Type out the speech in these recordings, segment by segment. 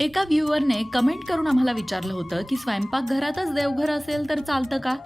एका व्ह्युअरने कमेंट करून आम्हाला विचारलं होतं की स्वयंपाकघरातच देवघर असेल तर चालतं का?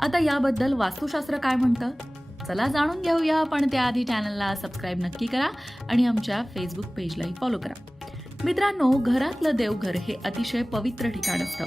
आता याबद्दल वास्तुशास्त्र काय म्हणतं? चला जाणून घेऊया पण त्याआधी चॅनलला सबस्क्राईब नक्की करा आणि आमच्या फेसबुक पेजलाही फॉलो करा. मित्रांनो घरातलं देवघर हे अतिशय पवित्र ठिकाण असतं.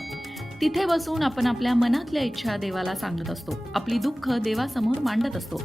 तिथे बसून आपण आपल्या मनातल्या इच्छा देवाला सांगत असतो. आपली दुःख देवासमोर मांडत असतो.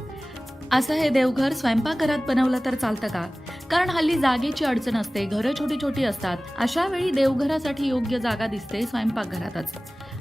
असं हे देवघर स्वयंपाकघरात बनवलं तर चालतं का? कारण हल्ली जागेची अडचण असते घरं छोटी छोटी असतात. अशा वेळी देवघरासाठी योग्य जागा दिसते स्वयंपाकघरातच.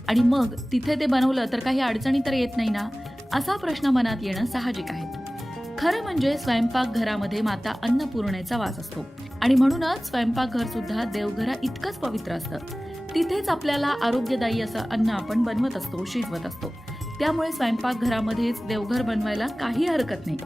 आणि मग तिथे ते बनवलं तर काही अडचणी तर येत नाही ना? असा प्रश्न मनात येणं साहजिक आहे. खरं म्हणजे स्वयंपाकघरामध्ये माता अन्नपूर्णेचा वास असतो. आणि म्हणूनच स्वयंपाकघर सुद्धा देवघरा इतकंच पवित्र असतं. तिथेच आपल्याला आरोग्यदायी असं अन्न आपण बनवत असतो शिजवत असतो. त्यामुळे स्वयंपाकघरामध्येच देवघर बनवायला काही हरकत नाही.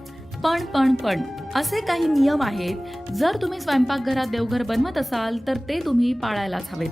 पण पण पण असे काही नियम आहेत. जर तुम्ही स्वयंपाकघरात देवघर बनवत असाल तर ते तुम्ही पाळायलाच हवेत.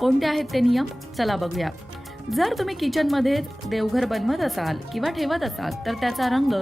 कोणते आहेत ते नियम? चला बघूया. जर तुम्ही किचनमध्येच देवघर बनवत असाल किंवा ठेवत असाल तर त्याचा रंग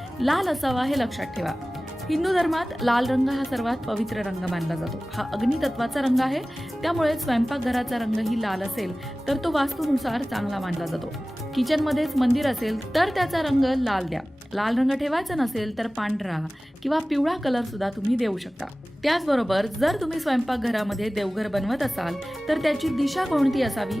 लाल असावा हे लक्षात ठेवा. हिंदू धर्मात लाल रंग हा सर्वात पवित्र रंग मानला जातो. हा अग्नितत्वाचा रंग आहे. त्यामुळे स्वयंपाकघराचा रंगही लाल असेल तर तो वास्तूनुसार चांगला मानला जातो. किचनमध्येच मंदिर असेल तर त्याचा रंग लाल द्या. लाल रंग ठेवायचा नसेल तर पांढरा किंवा पिवळा कलर सुद्धा तुम्ही देऊ शकता. त्याचबरोबर जर तुम्ही स्वयंपाकघरामध्ये देवघर बनवत असाल तर त्याची दिशा कोणती असावी?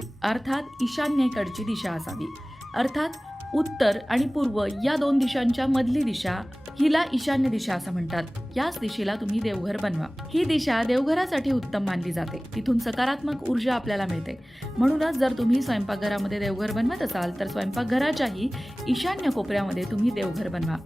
अर्थात ईशान्येकडची दिशा असावी. अर्थात उत्तर आणि पूर्व या दोन दिशांच्या मधली दिशा हिला ईशान्य दिशा असं म्हणतात. याच दिशेला तुम्ही देवघर बनवा. ही दिशा देवघरासाठी उत्तम मानली जाते. तिथून सकारात्मक ऊर्जा आपल्याला मिळते. म्हणूनच जर तुम्ही स्वयंपाकघरामध्ये देवघर बनवत असाल तर स्वयंपाकघराच्याही ईशान्य कोपऱ्यामध्ये तुम्ही देवघर बनवा.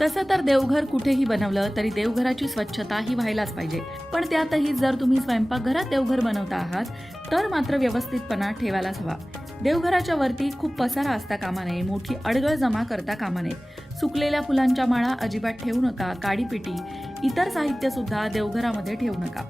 तसं तर देवघर कुठेही बनवलं तरी देवघराची स्वच्छता ही व्हायलाच पाहिजे. पण त्यातही जर तुम्ही स्वयंपाकघरात देवघर बनवता आहात तर मात्र व्यवस्थितपणा ठेवायलाच हवा. देवघराच्या वरती खूप पसारा असता कामा नये मोठी अडगळ जमा करता कामा नये. सुकलेल्या फुलांच्या माळा अजिबात ठेवू नका काडीपिटी इतर साहित्य सुद्धा देवघरामध्ये ठेवू नका.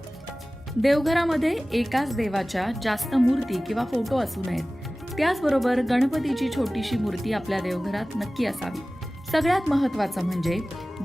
देवघरामध्ये एकाच देवाच्या जास्त मूर्ती किंवा फोटो असू नयेत. त्याचबरोबर गणपतीची छोटीशी मूर्ती आपल्या देवघरात नक्की असावी. सगळ्यात महत्त्वाचं म्हणजे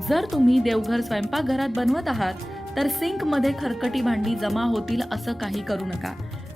जर तुम्ही देवघर स्वयंपाकघरात बनवत आहात तर सिंकमध्ये खरकटी भांडी जमा होतील असं काही करू नका.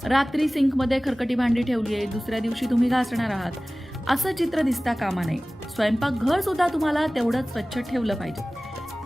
रात्री सिंकमध्ये खरकटी भांडी ठेवली आहे दुसऱ्या दिवशी तुम्ही घासणार आहात. असं चित्र दिसता कामा नये स्वयंपाकघर सुद्धा तुम्हाला तेवढंच स्वच्छ ठेवलं पाहिजे.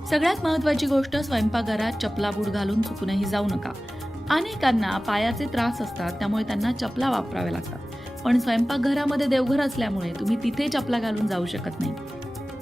सगळ्यात महत्त्वाची गोष्ट स्वयंपाकघरात चपला बूट घालून चुकूनही जाऊ नका. अनेकांना पायाचे त्रास असतात त्यामुळे त्यांना चपला वापराव्या लागतात. पण स्वयंपाकघरामध्ये देवघर असल्यामुळे तुम्ही तिथे चपला घालून जाऊ शकत नाही.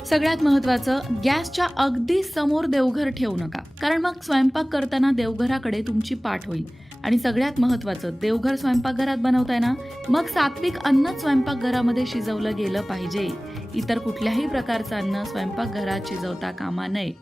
सगळ्यात महत्वाचं गॅसच्या अगदी समोर देवघर ठेवू नका. कारण मग स्वयंपाक करताना देवघराकडे तुमची पाठ होईल. आणि सगळ्यात महत्वाचं देवघर स्वयंपाकघरात बनवताय ना मग सात्विक अन्न स्वयंपाकघरामध्ये शिजवलं गेलं पाहिजे. इतर कुठल्याही प्रकारचं अन्न स्वयंपाकघरात शिजवता कामा नये.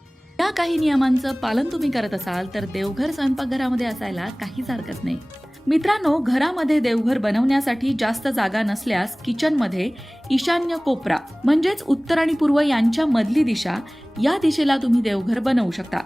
या काही नियमांचं पालन तुम्ही करत असाल तर देवघर स्वयंपाकघरामध्ये असायला काहीच हरकत नाही. मित्रांनो घरामध्ये देवघर बनवण्यासाठी जास्त जागा नसल्यास किचनमध्ये ईशान्य कोपरा म्हणजेच उत्तर आणि पूर्व यांच्या मधली दिशा या दिशेला तुम्ही देवघर बनवू शकता.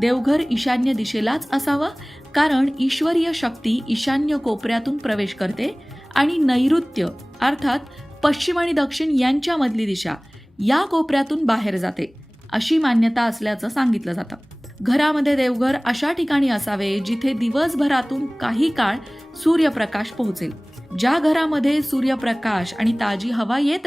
देवघर ईशान्य दिशेलाच असावं कारण ईश्वरीय शक्ती ईशान्य कोपऱ्यातून प्रवेश करते आणि नैऋत्य अर्थात पश्चिम आणि दक्षिण यांच्या मधली दिशा या कोपऱ्यातून बाहेर जाते अशी मान्यता असल्याचं सांगितलं जातं. घरामध्ये देवघर अशा ठिकाणी असावे जिथे दिवसभरातून काही काळ सूर्यप्रकाश पोहोचेल. ज्या घरामध्ये सूर्यप्रकाश आणि ताजी हवा येत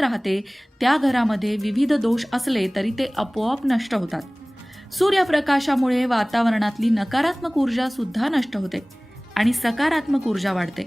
राहते त्या घरामध्ये विविध दोष असले तरी ते आपोआप नष्ट होतात. सूर्यप्रकाशामुळे वातावरणातली नकारात्मक ऊर्जा सुद्धा नष्ट होते आणि सकारात्मक ऊर्जा वाढते.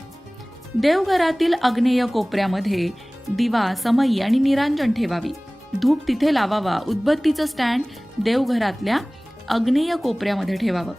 देवघरातील अग्नेय कोपऱ्यामध्ये दिवा समई आणि निरांजन ठेवावी. धूप तिथे लावावा उदबत्तीचं स्टँड देवघरातल्या अग्नेय कोपऱ्यामध्ये ठेवावं.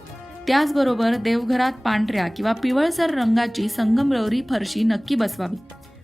त्याचबरोबर देवघरात पांढऱ्या किंवा पिवळसर रंगाची संगमरवरी फरशी नक्की बसवावी.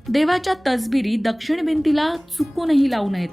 देवाच्या तसबिरी दक्षिण भिंतीला चुकूनही लावू नयेत.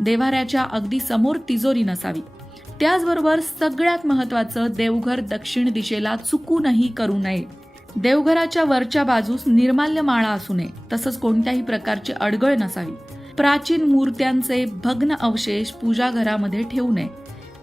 देवाऱ्याच्या अगदी समोर तिजोरी नसावी. त्याचबरोबर सगळ्यात महत्वाचं देवघर दक्षिण दिशेला चुकूनही करू नये. देवघराच्या वरच्या बाजूस निर्माल्य माळा असू नये तसंच कोणत्याही प्रकारची अडगळ नसावी. प्राचीन मूर्त्यांचे भग्न अवशेष पूजा घरामध्ये ठेवू नये.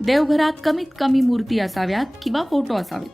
देवघरात कमीत कमी मूर्ती असाव्यात किंवा फोटो असावेत.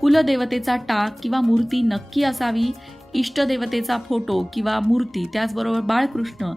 कुलदेवतेचा टाक किंवा मूर्ती नक्की असावी इष्टदेवतेचा फोटो किंवा मूर्ती त्याचबरोबर बाळकृष्ण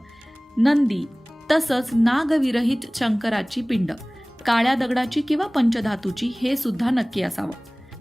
नंदी तसंच नागविरहित शंकराची पिंड. काळ्या दगडाची किंवा पंचधातूची हे सुद्धा नक्की असावं.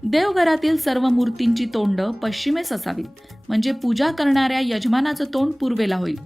देवघरातील सर्व मूर्तींची तोंड पश्चिमेस असावीत म्हणजे पूजा करणाऱ्या यजमानाचं तोंड पूर्वेला होईल.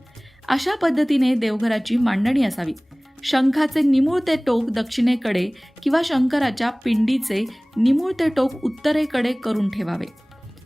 अशा पद्धतीने देवघराची मांडणी असावी. शंखाचे निमुळते टोक दक्षिणेकडे किंवा शंकराच्या पिंडीचे निमुळते टोक उत्तरेकडे करून ठेवावे.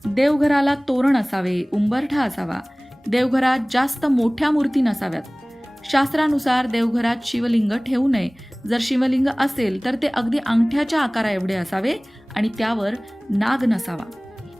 देवघराला तोरण असावे उंबरठा असावा. देवघरात जास्त मोठ्या मूर्ती नसाव्यात. शास्त्रानुसार देवघरात शिवलिंग ठेवू नये. जर शिवलिंग असेल तर ते अगदी अंगठ्याच्या आकाराएवढे असावे आणि त्यावर नाग नसावा.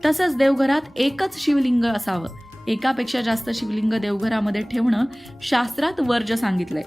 तसंच देवघरात एकच शिवलिंग असावं. एकापेक्षा जास्त शिवलिंग देवघरामध्ये ठेवणं शास्त्रात वर्ज सांगितलंय.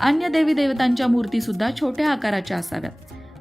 अन्य देवी देवतांच्या मूर्ती सुद्धा छोट्या आकाराच्या असाव्यात.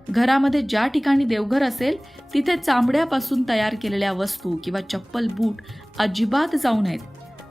घरामध्ये ज्या ठिकाणी देवघर असेल तिथे चांबड्यापासून तयार केलेल्या वस्तू किंवा चप्पल बूट अजिबात जाऊ नयेत.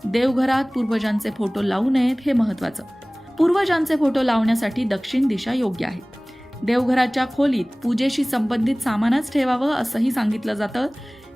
देवघरात पूर्वजांचे फोटो लावू नयेत हे महत्वाचं. पूर्वजांचे फोटो लावण्यासाठी दक्षिण दिशा योग्य आहे. देवघराच्या खोलीत पूजेशी संबंधित सामानच ठेवावं असंही सांगितलं जातं.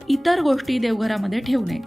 इतर गोष्टी देवघरामध्ये ठेवू नये.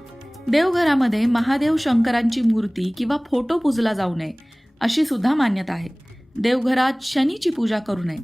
देवघरामध्ये महादेव शंकरांची मूर्ती किंवा फोटो पूजला जाऊ नये अशी सुद्धा मान्यता आहे. देवघरात शनीची पूजा करू नये.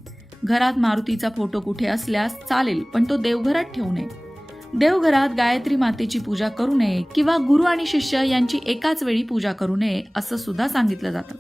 घरात मारुतीचा फोटो कुठे असल्यास चालेल पण तो देवघरात ठेवू नये. देवघरात गायत्री मातेची पूजा करू नये किंवा गुरु आणि शिष्य यांची एकाच वेळी पूजा करू नये असं सुद्धा सांगितलं जातं.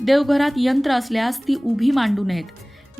देवघरात यंत्र असल्यास ती उभी मांडू नयेत.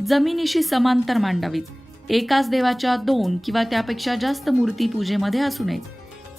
जमिनीशी समांतर मांडावीत. एकाच देवाच्या दोन किंवा त्यापेक्षा जास्त मूर्ती पूजेमध्ये असू नयेत.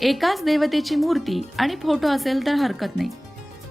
एकाच देवतेची मूर्ती आणि फोटो असेल तर हरकत नाही.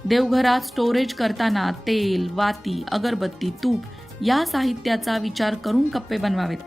देवघरात स्टोरेज करताना तेल वाती अगरबत्ती तूप या साहित्याचा विचार करून कप्पे बनवावेत.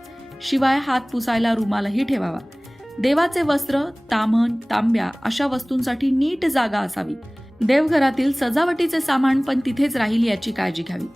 शिवाय हात पुसायला रुमालही ठेवावा. देवाचे वस्त्र तामण तांब्या अशा वस्तूंसाठी नीट जागा असावी. देवघरातील सजावटीचे सामान पण तिथेच राहील याची काळजी घ्यावी.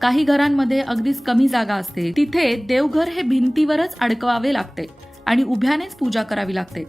काही घरांमध्ये अगदीच कमी जागा असते. तिथे देवघर हे भिंतीवरच अडकवावे लागते आणि उभ्यानेच पूजा करावी लागते.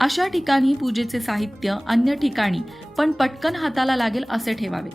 अशा ठिकाणी पूजेचे साहित्य अन्य ठिकाणी पण पटकन हाताला लागेल असे ठेवावे.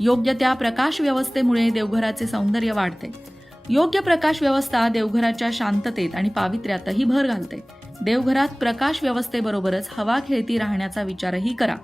योग्य त्या प्रकाश व्यवस्थेमुळे देवघराचे सौंदर्य वाढते. योग्य प्रकाश व्यवस्था देवघराच्या शांततेत आणि पावित्र्यातही भर घालते. देवघरात प्रकाश व्यवस्थेबरोबरच हवा खेळती राहण्याचा विचारही करा.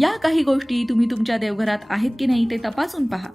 या काही गोष्टी तुम्ही तुमच्या देवघरात आहेत की नाही ते तपासून पहा.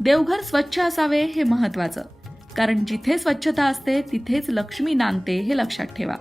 देवघर स्वच्छ असावे हे महत्वाचं कारण जिथे स्वच्छता असते तिथेच लक्ष्मी नांदते हे लक्षात ठेवा.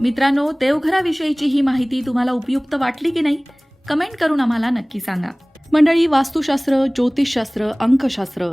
मित्रांनो देवघराविषयीची ही माहिती तुम्हाला उपयुक्त वाटली की नाही? कमेंट करून आम्हाला नक्की सांगा. मंडळी वास्तुशास्त्र ज्योतिषशास्त्र अंकशास्त्र